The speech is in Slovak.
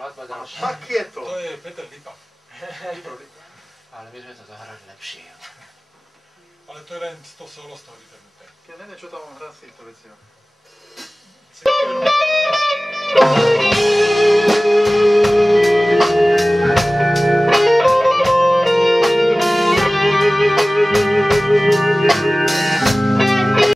skladba ďalšia. Tak je to. To je Peter Lipa. Ale my sme to zahrali lepšie. Ale to je len to solo z toho vytrhnuté. Ja neviem, čo tam on hrá s týmto veciom.